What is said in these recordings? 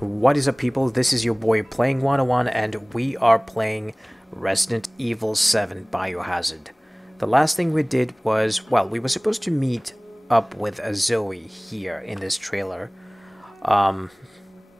What is up, people? This is your boy Playing 101, and we are playing Resident Evil 7 Biohazard. The last thing we did was, well, we were supposed to meet up with a Zoe here in this trailer. Um,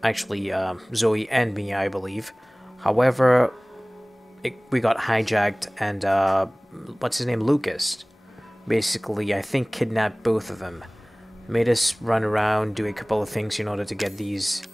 actually, uh, Zoe and Mia, I believe. However, it, we got hijacked, and uh, what's his name, Lucas, basically, I think, kidnapped both of them. Made us run around, do a couple of things in order to get these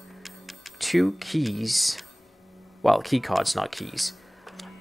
two keys. Well, key cards, not keys.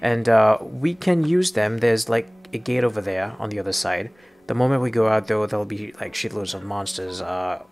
And uh, we can use them. There's like a gate over there on the other side. The moment we go out, though, there'll be like shitloads of monsters uh,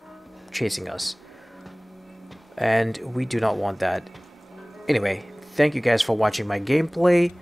chasing us. And we do not want that. Anyway, thank you guys for watching my gameplay.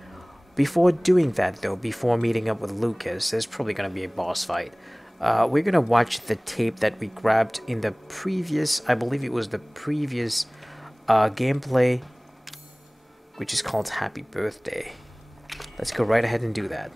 Before doing that, though, before meeting up with Lucas, there's probably going to be a boss fight. Uh, we're going to watch the tape that we grabbed in the previous, I believe it was the previous uh, gameplay, which is called Happy Birthday. Let's go right ahead and do that.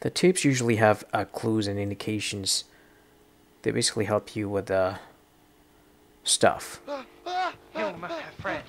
The tapes usually have uh, clues and indications. They basically help you with uh, stuff. You, my friend.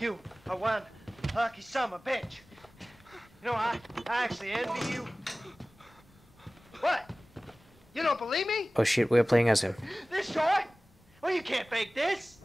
You are one lucky summer bitch. You know, I, I actually envy you. You don't believe me? Oh shit, we're playing as him. This short? Well, you can't fake this.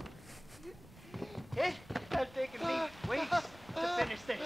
It has taken me weeks to finish this,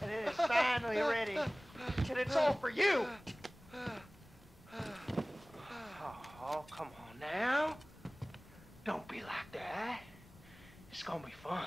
and it is finally ready. And it's all for you. Oh, come on now. Don't be like that. It's gonna be fun.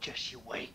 Just you wait.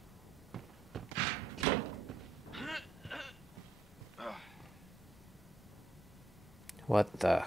What the?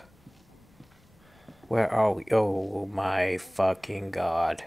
Where are we? Oh my fucking god.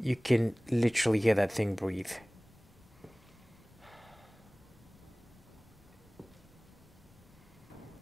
You can literally hear that thing breathe.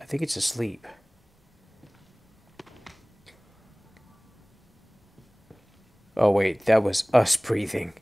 I think it's asleep. Oh wait, that was us breathing.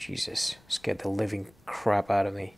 Jesus, scared the living crap out of me.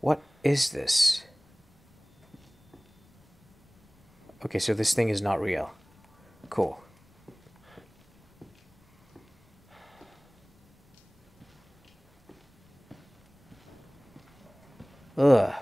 What is this? Okay, so this thing is not real. Cool. Ugh.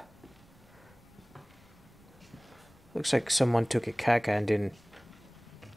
Looks like someone took a caca and didn't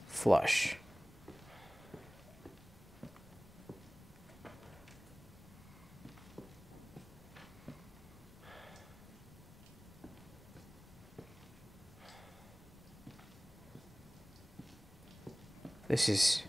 flush. This is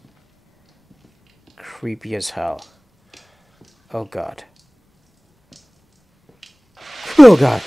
creepy as hell. Oh god. Oh god.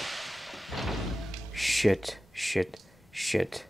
Shit, shit, shit.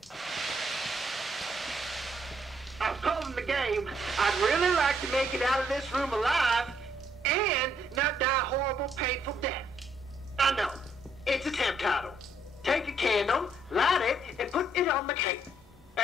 I've called the game. I'd really like to make it out of this room alive and not die a horrible, painful death. I know. It's a temp title. Take a candle, light it, and put it on the cake.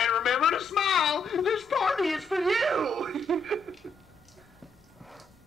And remember to smile. This party is for you.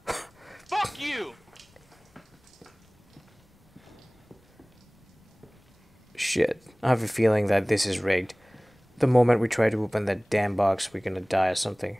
Fuck you! Shit. I have a feeling that this is rigged. The moment we try to open that damn box, we're gonna die or something.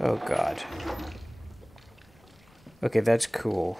Oh god. Okay, that's cool.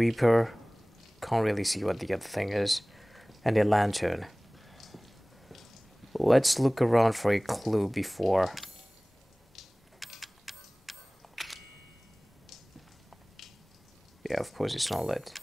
Reaper. Can't really see what the other thing is. And a lantern. Let's look around for a clue before. Yeah, of course it's not lit.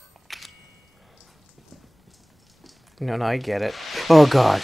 No, no, I get it. Oh god.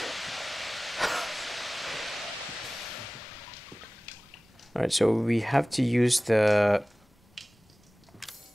Alright, so we have to use the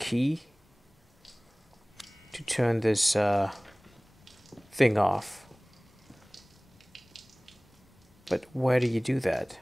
key to turn this uh, thing off. But where do you do that?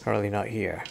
Apparently not here.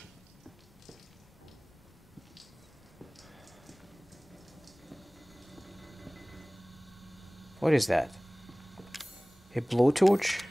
What is that? A blowtorch?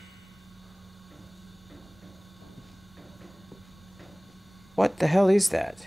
What the hell is that?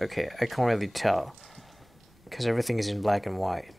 Okay, I can't really tell. Because everything is in black and white.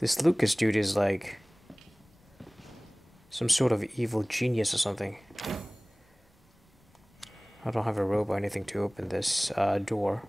This Lucas dude is like some sort of evil genius or something. I don't have a rope or anything to open this uh, door.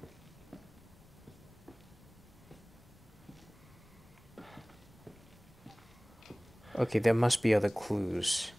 Okay, there must be other clues.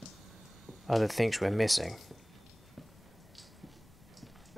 Other things we're missing.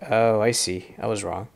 Oh, I see. I was wrong.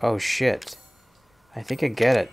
Oh shit. I think I get it.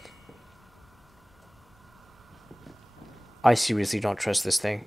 I seriously don't trust this thing.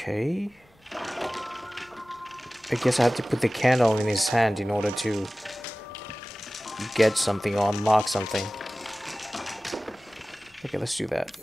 Okay. I guess I have to put the candle in his hand in order to get something or unlock something. Okay, let's do that.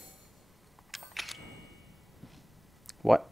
What?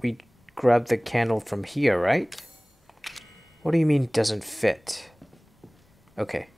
We grabbed the candle from here, right? What do you mean doesn't fit? Okay.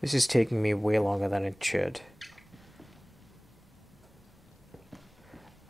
This is taking me way longer than it should.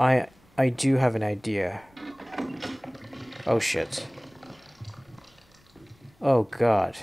I I do have an idea. Oh shit. Oh god.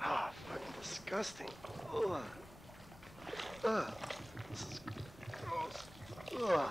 Ah, fucking disgusting. Ugh. Ugh. This is gross. Ugh.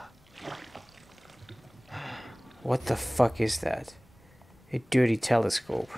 What the fuck is that? A dirty telescope.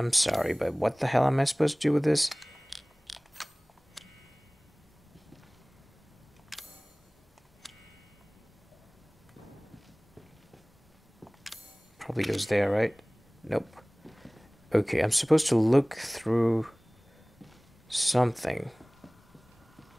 I'm sorry, but what the hell am I supposed to do with this? Probably goes there, right? Nope. Okay, I'm supposed to look through something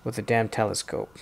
with a damn telescope.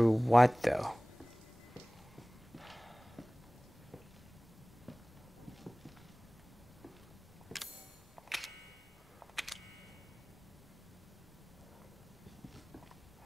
Through what, though?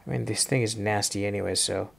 I mean, this thing is nasty anyway, so...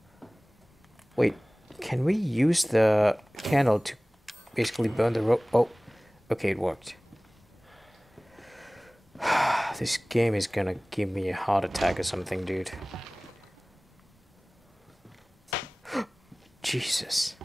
Wait, can we use the candle to basically burn the rope? Oh, okay, it worked. this game is gonna give me a heart attack or something, dude. Jesus.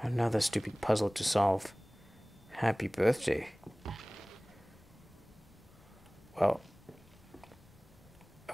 Another stupid puzzle to solve. Happy birthday. Well.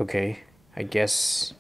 Okay, I guess...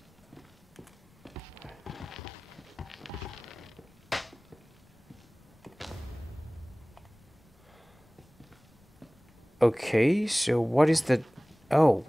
Okay, so what is the... Oh.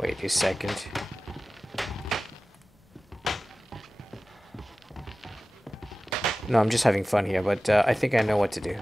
Wait a second. No, I'm just having fun here, but uh, I think I know what to do.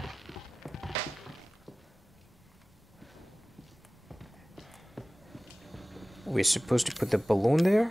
We're supposed to put the balloon there?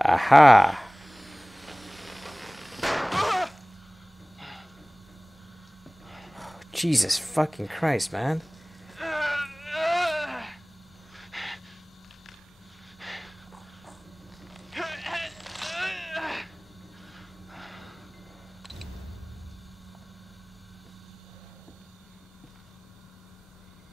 Aha! Jesus fucking Christ, man.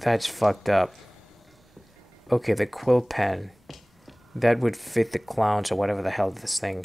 That's fucked up. Okay, the quill pen. That would fit the clowns or whatever the hell this thing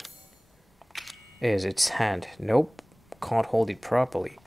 is. Its hand. Nope. Can't hold it properly.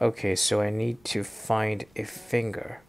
Okay, so I need to find a finger.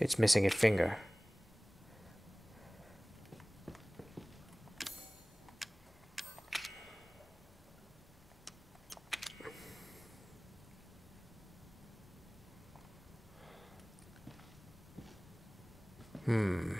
It's missing a finger. Hmm.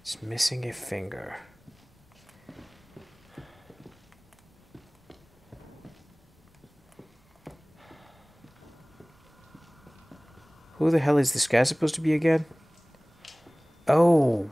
It's missing a finger. Who the hell is this guy supposed to be again? Oh.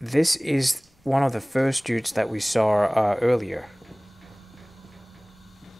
This is one of the first dudes that we saw uh, earlier.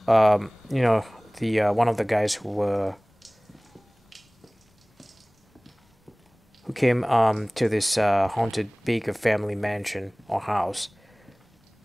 Um, you know, the uh, one of the guys who were who came um, to this uh, haunted Baker family mansion or house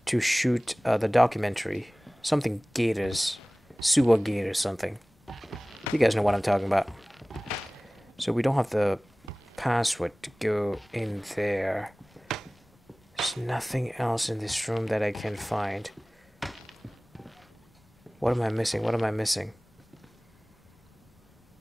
to shoot uh, the documentary, something Gators, sewer Gators, something. You guys know what I'm talking about. So we don't have the password to go in there. There's nothing else in this room that I can find. What am I missing? What am I missing?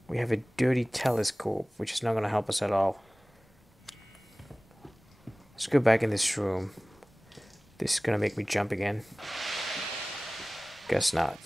We have a dirty telescope, which is not going to help us at all. Let's go back in this room. This is to make me jump again. Guess not.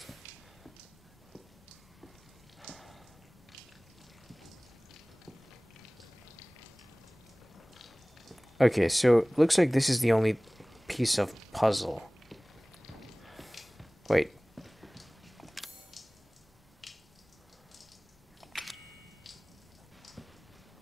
Okay, so it looks like this is the only piece of puzzle. Wait.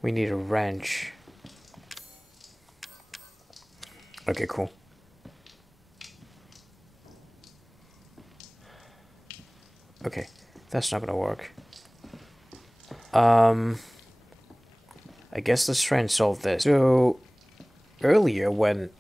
We need a wrench. Okay, cool. Okay, that's not gonna work. Um, I guess let's try and solve this. So, earlier when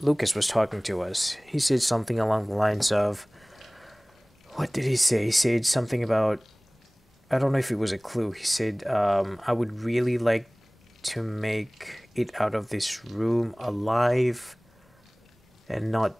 Lucas was talking to us, he said something along the lines of, what did he say? He said something about, I don't know if it was a clue. He said, um, I would really like to make it out of this room alive and not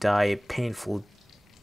die a painful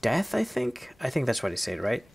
death, I think? I think that's what he said, right?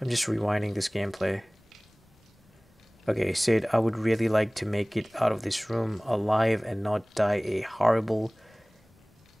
I'm just rewinding this gameplay. Okay, he said, I would really like to make it out of this room alive and not die a horrible,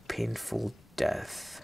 painful death.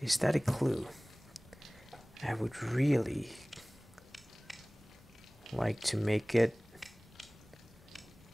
Is that a clue? I would really like to make it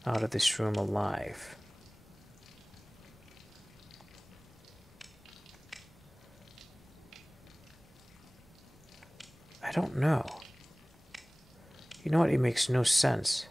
out of this room alive. I don't know. You know what? It makes no sense.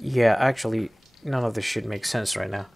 Yeah, actually, none of this shit makes sense right now.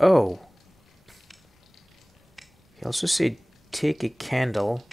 Oh. He also said take a candle,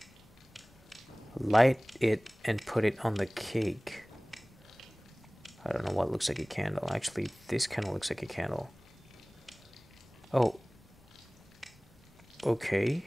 light it, and put it on the cake. I don't know what looks like a candle. Actually, this kind of looks like a candle. Oh. Okay.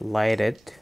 Light it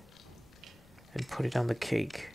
and put it on the cake.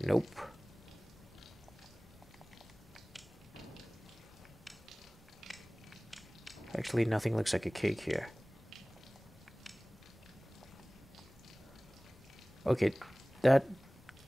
Nope. Actually, nothing looks like a cake here. Okay, that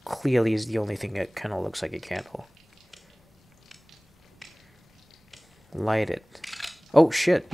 clearly is the only thing that kind of looks like a candle. Light it. Oh, shit.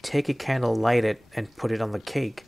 Take a candle, light it, and put it on the cake.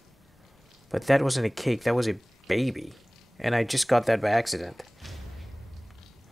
But that wasn't a cake, that was a baby. And I just got that by accident.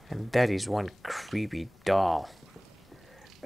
And that is one creepy doll.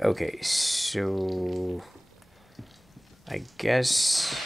Okay, so... I guess...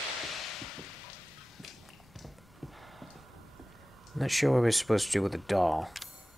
not sure what we're supposed to do with the doll.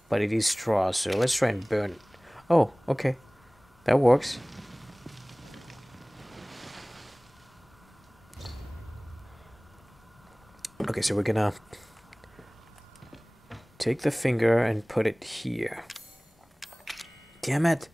But it is straw, so let's try and burn... It. Oh, okay. That works. Okay, so we're gonna take the finger and put it here. Damn it!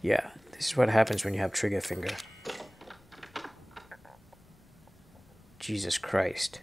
Yeah, this is what happens when you have trigger finger. Jesus Christ.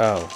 Oh.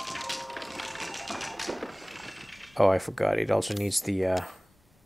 Oh, I forgot. It also needs the uh,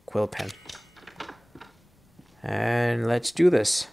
quill pen. And let's do this.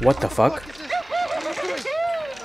What the fuck?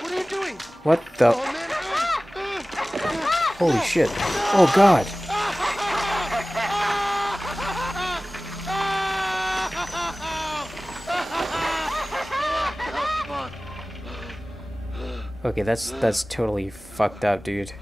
What are you doing? What the? Oh. Holy shit. Oh god. Okay, that's that's totally fucked up, dude.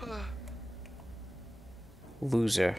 Loser.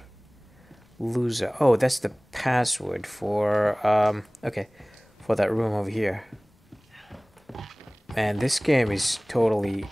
Loser. Oh, that's the password for um okay, for that room over here. Man, this game is totally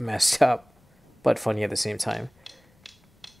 messed up, but funny at the same time.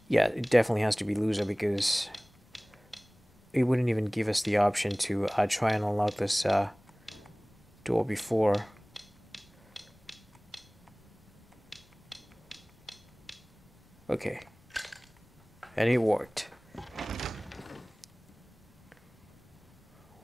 Yeah, it definitely has to be loser because it wouldn't even give us the option to uh, try and unlock this uh, door before. Okay. And it worked.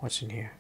What's in here?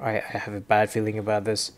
I, I have a bad feeling about this.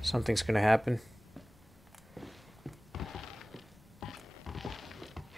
Something's gonna happen.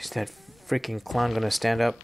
Is that freaking clown gonna stand up?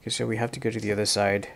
Okay, so we have to go to the other side.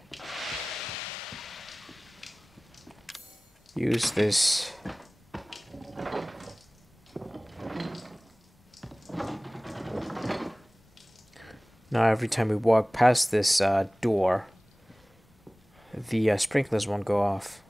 Use this. Now every time we walk past this uh, door, the uh, sprinklers won't go off.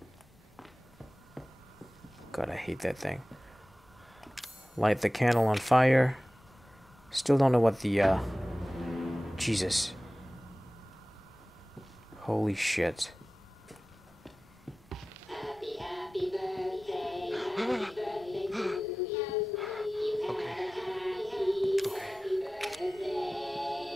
God, I hate that thing. Light the candle on fire. Still don't know what the, uh... Jesus. Holy shit.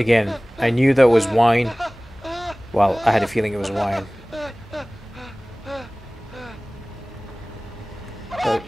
Again, I knew that was wine. Well, I had a feeling it was wine. Oh, Fuck!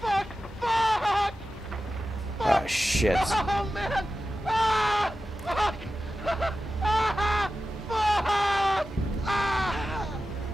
Fuck! ah, shit. Oh, man! Ah! Fuck!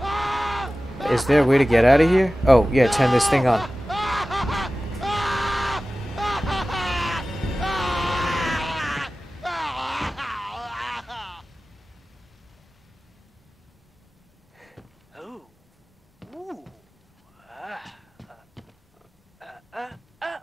Fuck! Is there a way to get out of here? Oh, yeah, turn this thing on. Uh, uh,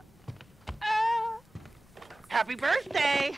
uh. Happy birthday!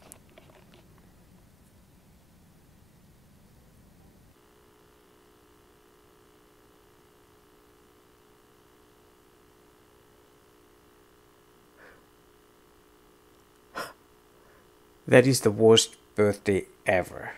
That is the worst birthday ever.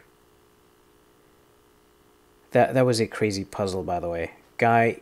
That that was a crazy puzzle, by the way. Guy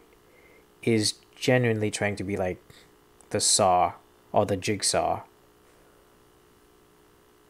is genuinely trying to be like the saw or the jigsaw.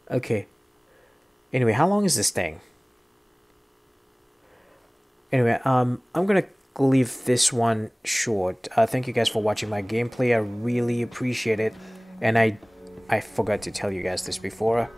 Okay. Anyway, how long is this thing? Anyway, um, I'm gonna leave this one short. Uh, thank you guys for watching my gameplay. I really appreciate it, and I, I forgot to tell you guys this before.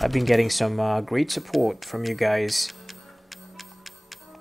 I've been getting some uh, great support from you guys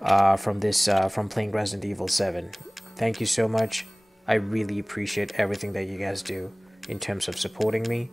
uh, from this uh, from playing Resident Evil 7. Thank you so much. I really appreciate everything that you guys do in terms of supporting me.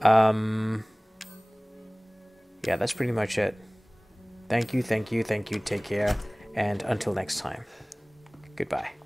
Um, yeah, that's pretty much it. Thank you, thank you, thank you. Take care, and until next time, goodbye.